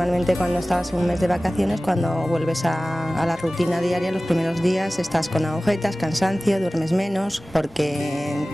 estabas un mes de vacaciones, cuando vuelves a, a la rutina diaria, los primeros días estás con agujetas, cansancio, duermes menos, porque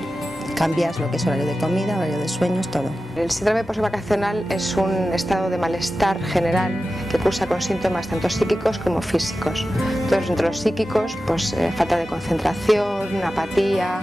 cambias lo que es horario de comida, horario de sueños, todo. El síndrome postvacacional es un estado de malestar general que cursa con síntomas tanto psíquicos como físicos. Entonces, entre los psíquicos, pues eh, falta de concentración, apatía,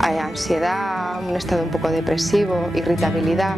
hay ansiedad, un estado un poco depresivo, irritabilidad.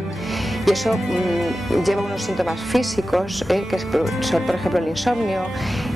Y eso mm, lleva unos síntomas físicos, eh, que son por ejemplo el insomnio,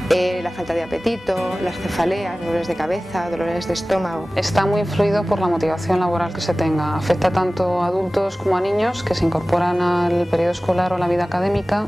eh, la falta de apetito, las cefaleas, dolores de cabeza, dolores de estómago. Está muy influido por la motivación laboral que se tenga. Afecta tanto a adultos como a niños que se incorporan al periodo escolar o a la vida académica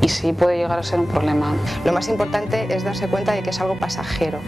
y sí puede llegar a ser un problema. Lo más importante es darse cuenta de que es algo pasajero,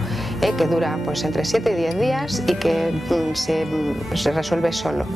¿eh? que dura pues entre 7 y 10 días y que mm, se, se, resuelve solo.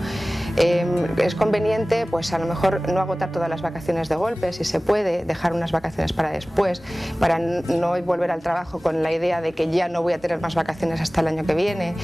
Eh, es conveniente pues a lo mejor no agotar todas las vacaciones de golpe, si se puede, dejar unas vacaciones para después, para no volver al trabajo con la idea de que ya no voy a tener más vacaciones hasta el año que viene,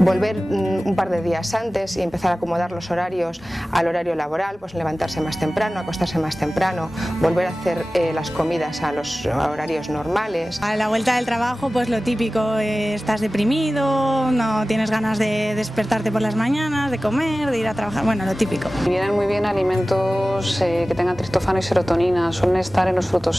volver mm, un par de días antes y empezar a acomodar los horarios al horario laboral, pues levantarse más temprano, acostarse más temprano, volver a hacer eh, las comidas a los horarios normales. A la vuelta del trabajo, pues lo típico, eh, estás deprimido, no tienes ganas de despertarte por las mañanas, de comer, de ir a trabajar, bueno, lo típico. Vienen muy bien alimentos eh, que tengan triptofano y serotonina, suelen estar en los frutos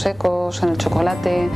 secos, en el chocolate,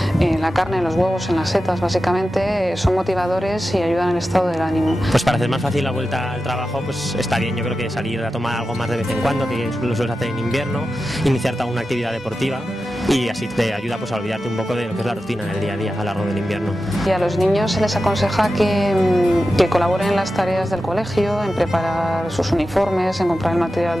en la carne, en los huevos, en las setas, básicamente son motivadores y ayudan el estado del ánimo. Pues para hacer más fácil la vuelta al trabajo, pues está bien, yo creo que salir a tomar algo más de vez en cuando, que lo sueles hacer en invierno, iniciarte alguna actividad deportiva y así te ayuda pues, a olvidarte un poco de lo que es la rutina del día a día a lo largo del invierno. Y a los niños se les aconseja que, mm, que colaboren en las tareas del colegio, en preparar sus uniformes, en comprar el material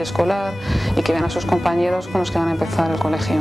escolar y que vean a sus compañeros con los que van a empezar el colegio.